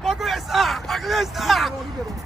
Pra começar, pra começar.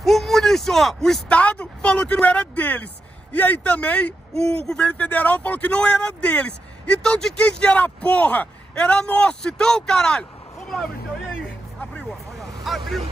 O município, ó, o Estado falou que não era deles. E aí também o governo federal falou que não era deles. Então de quem que era a porra? Era nosso, então, caralho. Vamos lá, Michel, e aí? Abriu, ó. Abriu.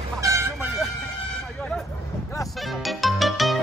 Graças a Deus.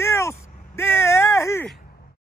Deus! DR!